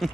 We've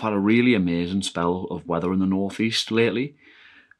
had a really amazing spell of weather in the northeast lately.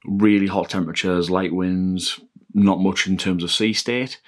Really hot temperatures, light winds, not much in terms of sea state.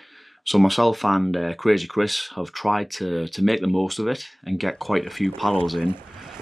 So myself and uh, Crazy Chris have tried to, to make the most of it and get quite a few paddles in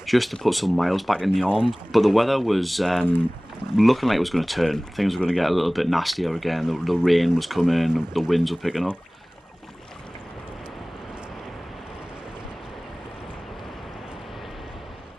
just to put some miles back in the arms. But the weather was um, looking like it was going to turn. Things were going to get a little bit nastier again. The, the rain was coming, the winds were picking up.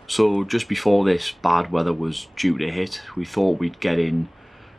So just before this bad weather was due to hit, we thought we'd get in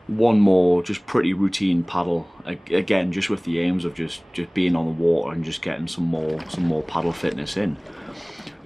one more just pretty routine paddle again just with the aims of just just being on the water and just getting some more some more paddle fitness in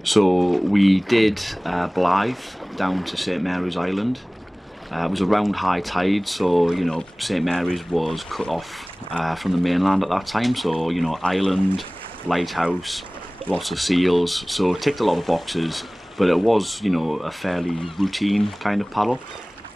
so we did uh, Blyth down to St Mary's Island. Uh, it was around high tide so you know St Mary's was cut off uh, from the mainland at that time. So you know island lighthouse lots of seals. So ticked a lot of boxes but it was you know a fairly routine kind of paddle.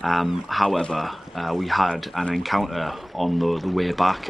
Um, however, uh, we had an encounter on the, the way back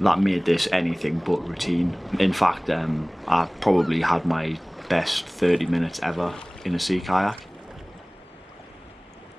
that made this anything but routine. In fact, um, I probably had my best 30 minutes ever in a sea kayak.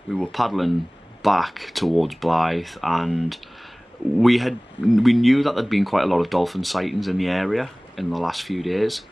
We were paddling back towards Blyth and we had we knew that there'd been quite a lot of dolphin sightings in the area in the last few days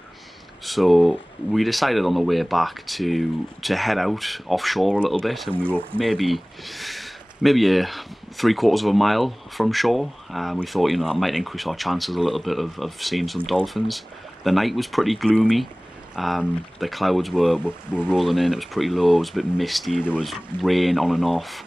so we decided on the way back to to head out offshore a little bit, and we were maybe maybe a three quarters of a mile from shore. And we thought, you know, that might increase our chances a little bit of, of seeing some dolphins. The night was pretty gloomy. Um, the clouds were, were, were rolling in. It was pretty low. It was a bit misty. There was rain on and off.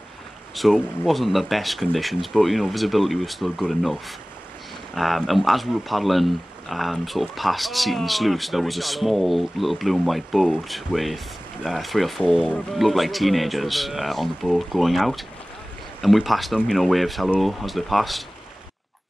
So it wasn't the best conditions, but you know, visibility was still good enough. Um, and as we were paddling um, sort of past Seaton Sluice, there was a small little blue and white boat with uh, three or four looked like teenagers uh, on the boat going out. And we passed them, you know, waved hello as they passed.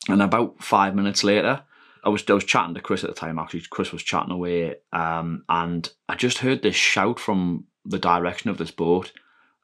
And about five minutes later, I was I was chatting to Chris at the time. Actually, Chris was chatting away, um, and I just heard this shout from the direction of this boat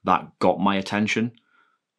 that got my attention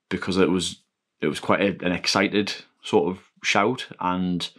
because it was it was quite a, an excited sort of shout, and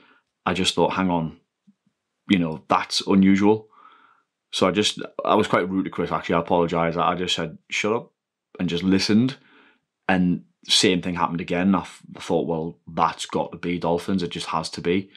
I just thought, hang on, you know, that's unusual. So I just, I was quite rude to Chris actually. I apologise. I just said, shut up and just listened. And same thing happened again. I thought, well, that's got to be dolphins. It just has to be.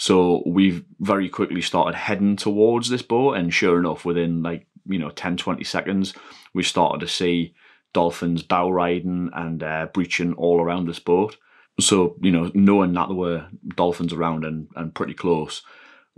So we've very quickly started heading towards this boat. And sure enough, within like, you know, 10, 20 seconds, we started to see dolphins bow riding and uh, breaching all around this boat. So, you know, knowing that there were dolphins around and, and pretty close,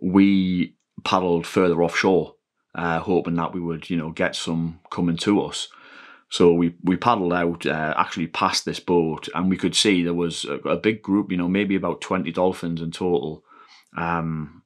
we paddled further offshore, uh, hoping that we would, you know, get some coming to us. So we, we paddled out uh, actually past this boat and we could see there was a, a, big group, you know, maybe about 20 dolphins in total. Um,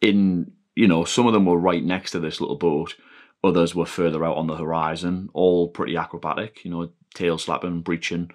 in, you know, some of them were right next to this little boat. Others were further out on the horizon, all pretty acrobatic, you know, tail slapping, breaching.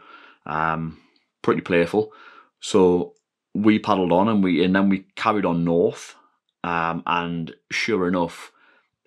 Um, pretty playful. So we paddled on and we and then we carried on north. Um, and sure enough,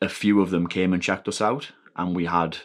a few of them came and checked us out, and we had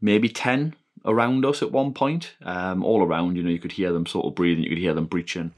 maybe ten around us at one point. Um, all around, you know, you could hear them sort of breathing, you could hear them breaching.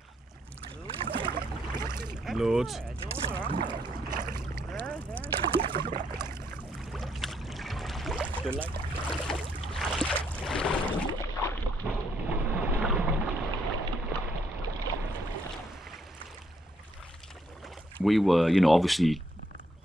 Lords. we were, you know, obviously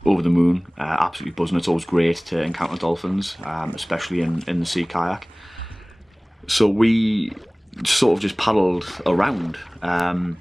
over the moon, uh, absolutely buzzing. It's always great to encounter dolphins, um, especially in, in the sea kayak. So we sort of just paddled around. Um,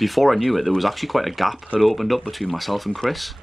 before I knew it, there was actually quite a gap had opened up between myself and Chris.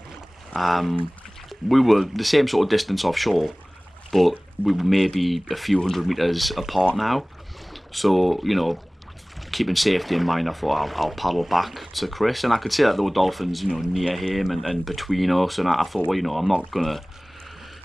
Um, we were the same sort of distance offshore, but we were maybe a few hundred meters apart now. So, you know, keeping safety in mind, I thought I'll, I'll, paddle back to Chris, and I could see that there were dolphins, you know, near him and, and between us, and I, I thought, well, you know, I'm not gonna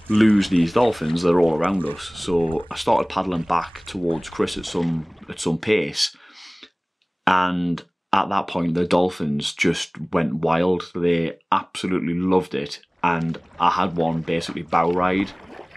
lose these dolphins; they're all around us. So I started paddling back towards Chris at some at some pace, and at that point, the dolphins just went wild. They absolutely loved it, and I had one basically bow ride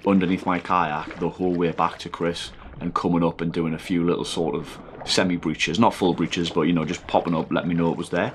underneath my kayak the whole way back to Chris and coming up and doing a few little sort of semi breaches, not full breaches, but you know, just popping up, let me know it was there.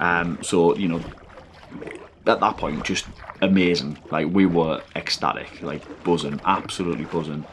Um, so you know, at that point, just amazing. Like we were ecstatic, like buzzing, absolutely buzzing.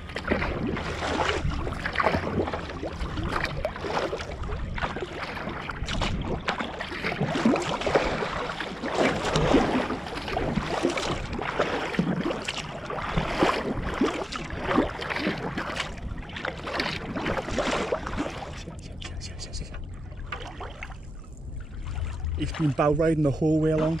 He's been bow riding the whole way along.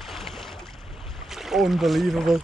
Unbelievable.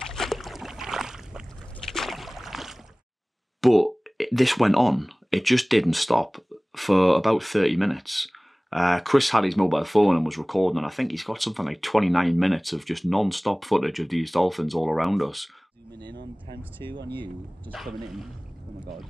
But this went on. It just didn't stop for about 30 minutes. Uh, Chris had his mobile phone and was recording, and I think he's got something like 29 minutes of just non-stop footage of these dolphins all around us. Zooming in on times two on you, just coming in. Oh my god.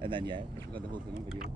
And then yeah, we got the whole thing on video.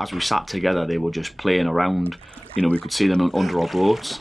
As we sat together, they were just playing around. You know, we could see them under our boats,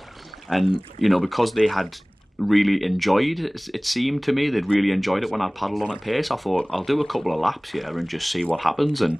and you know, because they had really enjoyed it, it seemed to me they'd really enjoyed it when I paddled on at pace. I thought I'll do a couple of laps here and just see what happens. And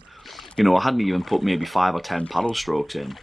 you know, I hadn't even put maybe five or ten paddle strokes in,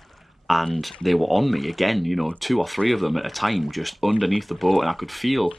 and they were on me again. You know, two or three of them at a time, just underneath the boat, and I could feel,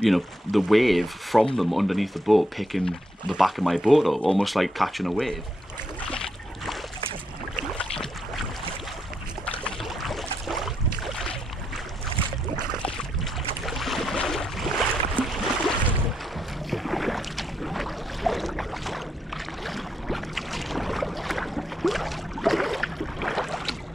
you know, the wave from them underneath the boat picking the back of my boat up, almost like catching a wave.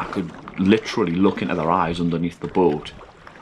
I could literally look into their eyes underneath the boat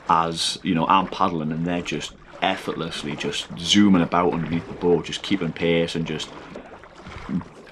as you know I'm paddling and they're just effortlessly just zooming about underneath the boat, just keeping pace and just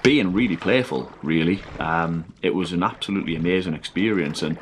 being really playful. Really, um, it was an absolutely amazing experience, and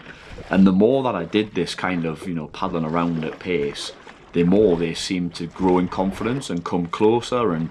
and the more that I did this kind of you know paddling around at pace, the more they seemed to grow in confidence and come closer and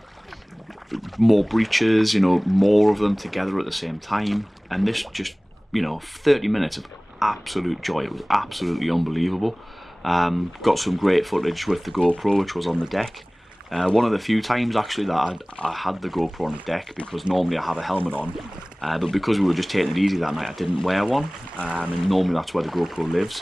more breaches, you know, more of them together at the same time. And this just, you know, 30 minutes of absolute joy. It was absolutely unbelievable. Um, got some great footage with the GoPro, which was on the deck. Uh, one of the few times actually that I'd, I had the GoPro on the deck because normally I have a helmet on, uh, but because we were just taking it easy that night, I didn't wear one, um, and normally that's where the GoPro lives.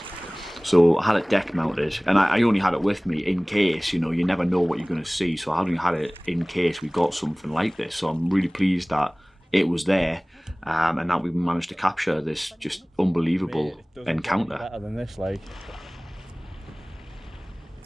So I had it deck mounted, and I, I only had it with me in case, you know, you never know what you're going to see. So I only had it in case we got something like this. So I'm really pleased that it was there, um, and that we managed to capture this just unbelievable encounter. Better than this, like.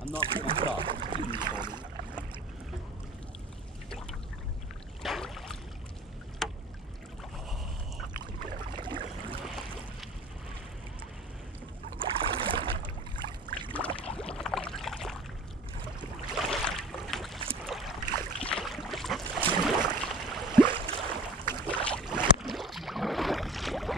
I'm not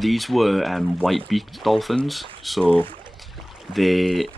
These were um, white-beaked dolphins, so they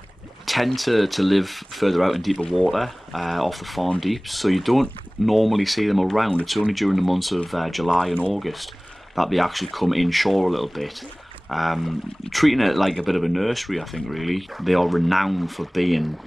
tend to, to live further out in deeper water, uh, off the Farne Deeps, so you don't normally see them around. It's only during the months of uh, July and August that they actually come inshore a little bit. Um, treating it like a bit of a nursery, I think, really. They are renowned for being,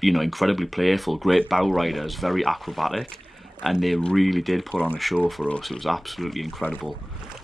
you know, incredibly playful, great bow riders, very acrobatic, and they really did put on a show for us. It was absolutely incredible.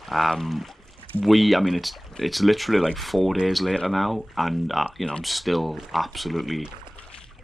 Um, we, I mean, it's it's literally like four days later now, and uh, you know, I'm still absolutely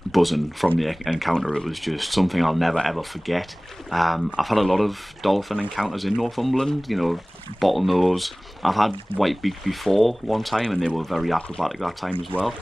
buzzing from the encounter. It was just something I'll never ever forget. Um, I've had a lot of dolphin encounters in Northumberland, you know, bottlenose. I've had whitebeak before one time, and they were very acrobatic that time as well.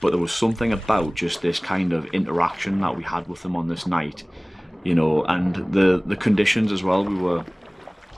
But there was something about just this kind of interaction that we had with them on this night, you know, and the the conditions as well. We were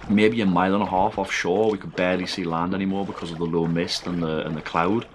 maybe a mile and a half offshore. We could barely see land anymore because of the low mist and the and the cloud.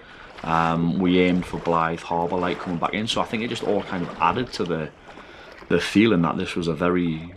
Um, we aimed for Blyth Harbour Light coming back in, so I think it just all kind of added to the the feeling that this was a very,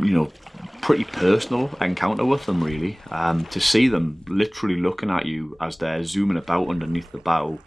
you know, pretty personal encounter with them. Really, um, to see them literally looking at you as they're zooming about underneath the bow,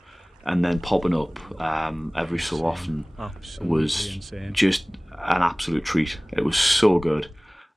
and then popping up um, every so often Absolutely was insane. just an absolute treat. It was so good,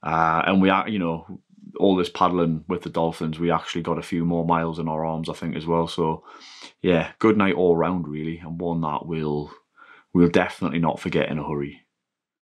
uh, and we are, you know, all this paddling with the dolphins, we actually got a few more miles in our arms, I think, as well. So, yeah, good night all round, really, and one that we'll we'll definitely not forget in a hurry.